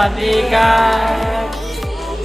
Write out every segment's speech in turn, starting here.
วัสดีครับ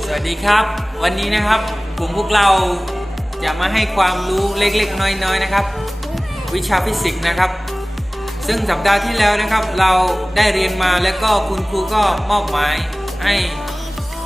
สวัสดีครับ วันนี้นะครับกลุ่มพวกเราจะมาให้ความรู้เล็กๆ น้อยๆนะครับ วิชาฟิสิกส์นะครับ ซึ่งสัปดาห์ที่แล้วนะครับ เราได้เรียนมาแล้วก็คุณครูก็มอบหมายให้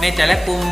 ในแต่ละกลุ่ม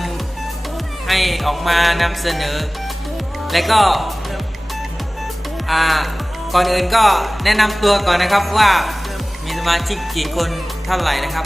ให้ออกมานำเสนอ และก็อ่าก่อนอื่นก็แนะนำตัวก่อนนะครับว่ามีสมาชิกกี่คนเท่าไหร่นะครับ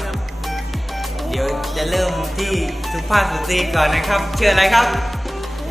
เดี๋ยวจะเริ่มที่สุภาพสตรีก่อนนะครับชื่ออะไรครับ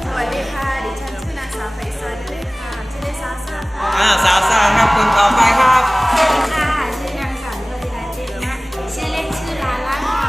สวัสดีค่ะ ดิฉันชื่อนางสาวไฟซอนเลยค่ะ ชื่อเล่นซาซ่าค่ะอ่าสาวซ่าครับคนต่อไปครับ สวัสดีค่ะ ชื่อนางสาวเวลาเจนะ ชื่อเล่นชื่อลาล่าค่ะ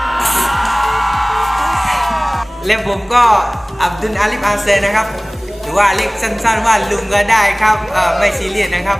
และผมก็อับดุลอาลิฟอาเซนนะครับ หรือว่าเรียกสั้นๆว่าลุงก็ได้ครับเอ่อไม่ซีเรียสนะครับ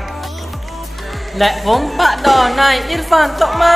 และผมปะดอนนายอิรฟานตกมา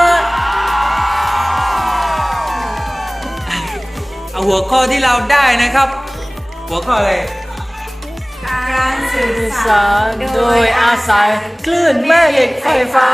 หัวข้อที่เราได้นะครับ หัวข้ออะไร การสื่อสื่อสาสารรโดยอาศัยคลื่นแม่เหล็กไฟฟ้า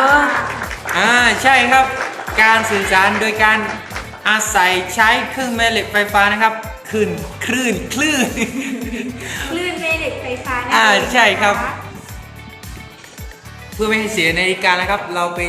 อ่าใช่ครับ การสื่อสารโดยการอาศัยใช้เครื่องแม่เหล็กไฟฟ้านะครับคลื่นคลื่นคลื่น คลื่นแม่เหล็กไฟฟ้านั่นอ่าเงใช่ครับ นะะเพื่อไม่ให้เสียนาฬิกานะครับ เราไป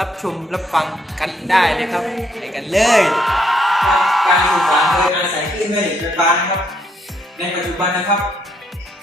รับชมรับฟังกันได้เลยครับไปกันเลย การสื่อสารโดยอาศัยคลื่นแม่เหล็กไฟฟ้านะครับ ในปัจจุบันนะครับ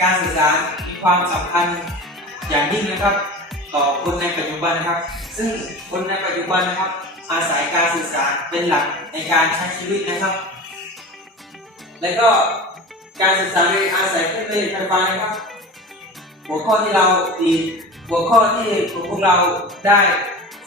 การสื่อสารมีความสำคัญอย่างยิ่งนะครับ ต่อคนในปัจจุบันนะครับ ซึ่งคนในปัจจุบันนะครับ อาศัยการสื่อสารเป็นหลักในการใช้ชีวิตนะครับ และก็การสื่อสารโดยอาศัยคลื่นแม่เหล็กไฟฟ้านะครับ หัวข้อที่เราดีหัวข้อที่พวกเราได้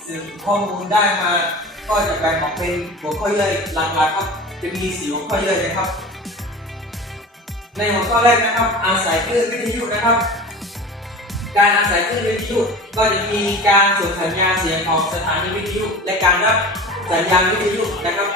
สืบข้อมูลได้มา ก็จะแบ่งออกเป็นหัวข้อย่อยหลักๆครับ จะมีสี่หัวข้อย่อยนะครับ ในหัวข้อแรกนะครับ อาศัยคลื่นวิทยุนะครับ การอาศัยคลื่นวิทยุก็จะมีการส่งสัญญาณเสียงของสถานีวิทยุ และการรับสัญญาณวิทยุนะครับ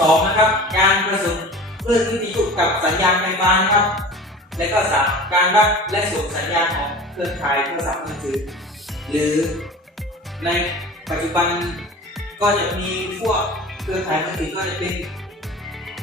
สองนะครับการประสานคลื่นวิทยุกับสัญญาณไฟฟ้านะครับ และก็สามการรับและส่งสัญญาณของเครือข่ายโทรศัพท์มือถือหรือในปัจจุบัน ก็จะมีพวกเครือข่ายมือถือก็จะเป็น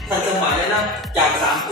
ทันสมัยแล้วนะจาก 3G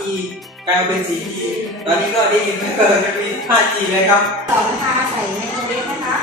กลายมาเป็น 4G ตอนนี้ก็ได้ยินว่าจะมี 5G เลยครับ ต่อนะคะอาศัยไมโครเวฟนะคะ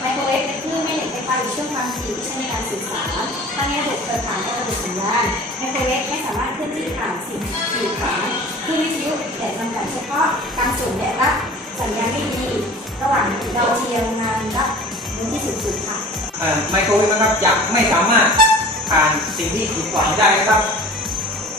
ไมโครเวฟเป็นคลื่นแม่เหล็กไฟฟ้าอยู่ช่วงความถี่ที่ใช้ในการสื่อสารถ้าในระบบเครือข่ายก็จะเป็นสัญญาณไมโครเวฟไม่สามารถเคลื่อนที่ผ่านสิ่งสื่อสารคลื่นวิทยุแต่จำกัดเฉพาะการส่งและรับสัญญาณที่ดี ระหว่างดาวเทียมงานรับพื้นที่สูงๆค่ะ ไมโครเวฟนะครับจะไม่สามารถผ่านสิ่งที่ขีดขวางได้นะครับ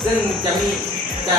ซึ่งจะมีจะ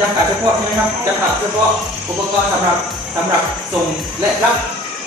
จำกัดเฉพาะใช่ไหมครับจำกัดเฉพาะอุปกรณ์สำหรับสำหรับส่งและรับ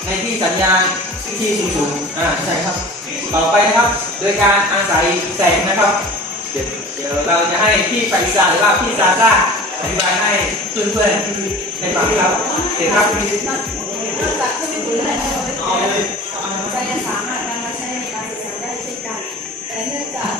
ในที่สัญญาณที่สูงๆอ่าใช่ครับ ต่อไปนะครับ โดยการอาศัยแสงนะครับ เดี๋ยวเดี๋ยวเราจะให้พี่ปริศาหรือว่าพี่ซาซ่าอธิบายให้เพื่อนๆในฟังครับเดี๋ยวครับ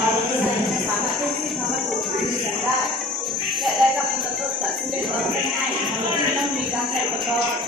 เนื่องจากเราไม่สามารถเคลื่ที่ทำให้ถูกสื่อสารได้ และได้รับผลกระทบจากซึ่งเป็นเราไม่ง่ายนะคะที่ต้องมีการใช้อุปกรณ์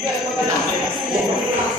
โดยอุปกรณ์หลักจะในการสื่อสาร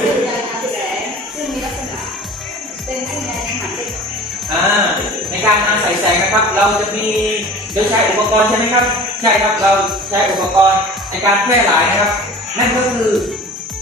ซึ่งยาทางแสงซึ่งมีลักษณะเป็นเส้นใยขนาดเล็กอ่าในการอาศัยแสงนะครับ เราจะมีโดยใช้อุปกรณ์ใช่ไหมครับ ใช่ครับเราใช้อุปกรณ์ในการแพร่หลายนะครับ นั่นก็คือ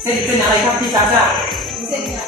เส้นเส้นอะไรครับพี่ซาซ่าเส้นใย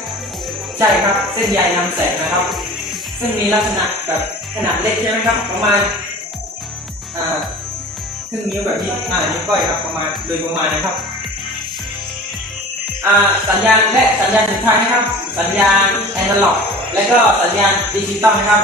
ใช่ครับเส้นใยนำแสงนะครับ ซึ่งมีลักษณะแบบขนาดเล็กใช่ไหมครับ ประมาณอ่าครึ่งนิ้วแบบนี้อ่านิ้วก้อยครับประมาณโดยประมาณนะครับอ่าสัญญาณและสัญญาณสุดท้ายนะครับ สัญญาณแอนะล็อก และก็สัญญาณดิจิตอลนะครับ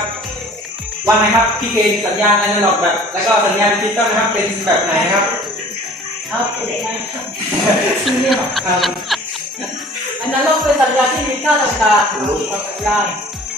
ว่าไงครับพี่เคนสัญญาณแอนะล็อกแบบ แล้วก็สัญญาณดิจิตอลนะครับเป็นแบบไหนนะครับครับเป็นยังไงครับที่นี่อันนั้นเราเป็นสัญญาณที่มีค่าต่างๆหรือความสัญญาณ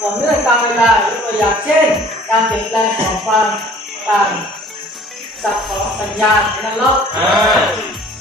ต่อเนื่องตามเวลายกตัวอย่างเช่น การเปลี่ยนแปลงของความต่างสับของสัญญาณอนั้นล็อก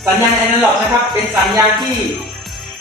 สัญญาณแอนะล็อกนะครับ เป็นสัญญาณที่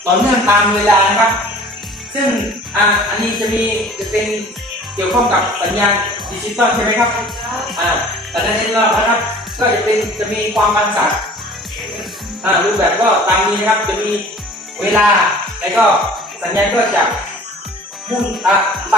ต่อเนื่องตามเวลานะครับ ซึ่งอ่าอันนี้จะมีจะเป็นเกี่ยวข้องกับสัญญาณดิจิตอลใช่ไหมครับอ่าสัญญาณแอนะล็อกนะครับ ก็จะเป็นจะมีความบรรสัทอ่ารูปแบบก็ตามนี้นะครับจะมีเวลาแล้วก็สัญญาณก็จะ พุ่งอะไป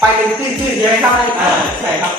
ไปเป็นตื้นๆใช่ไหมครับอ่าใช่ครับ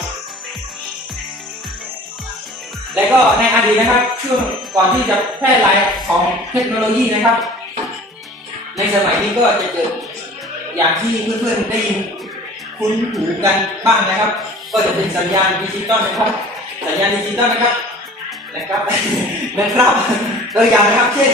แล้วก็ในอดีตนะครับช่วงก่อนที่จะแพร่หลายของเทคโนโลยีนะครับ ในสมัยนี้ก็จะเกิดอย่างที่เพื่อนๆได้ยินคุ้นหูกันบ้างนะครับ ก็จะเป็นสัญญาณดิจิตอลนะครับ สัญญาณดิจิตอลนะครับนะครับนะครับตัวอย่างนะครับ เช่น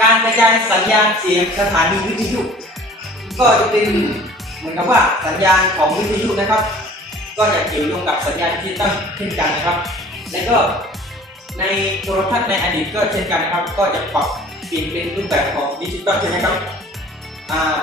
การกระจายสัญญาณเสียงสถานีวิทยุ ก็จะเป็นเหมือนกับว่าสัญญาณของวิทยุนะครับ ก็จะเกี่ยวโยงกับสัญญาณดิจิตอลเช่นกันนะครับ และก็ในโทรทัศน์ในอดีตก็เช่นกันนะครับ ก็จะปรับเปลี่ยนเป็นรูปแบบของดิจิตอลใช่ไหมครับอ่า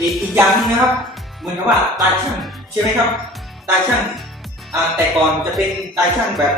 อีกอีกย่างนึงนะครับ เหมือนกับว่าตาช่างใช่ไหมครับตาช่างอ่าแต่ก่อนจะเป็นตาช่างแบบ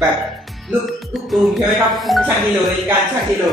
แบบลูกลูกตูมใช่ไหมครับช่างกิโลในการช่างกิโล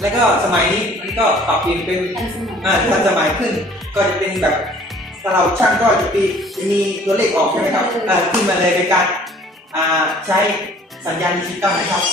แล้วก็สมัยนี้มันก็ปรับเปลี่ยนเป็นทันสมัยอ่าทันสมัยขึ้น ก็จะเป็นแบบถ้าเราช่างก็จะมีจะมีตัวเลขออกใช่ไหมครับอ่าขึ้นมาเลยในการอ่าใช้สัญญาณดิจิตอลนะครับ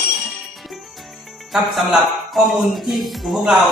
ครับสำหรับข้อมูลที่กลุ่มพวกเรา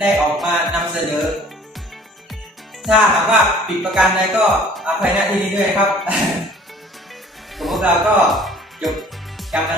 ได้ออกมานำเสนอ ถ้าหากว่าผิดประการใดก็อภัยหน้าที่นี้ด้วยนะครับกลุ่มพวกเราก็จบการน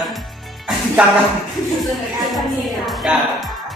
ำการนำ เสนอการทันทีค่ะการ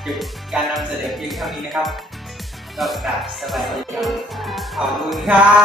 หยุดการนำเสนอเพียงเท่านี้นะครับก็กราบสวัสดีครับขอบคุณครั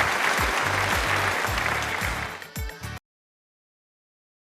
บ